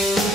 Bye.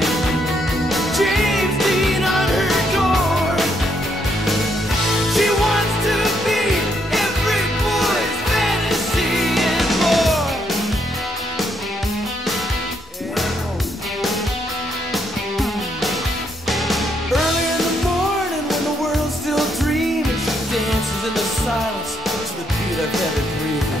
I've ever breathed.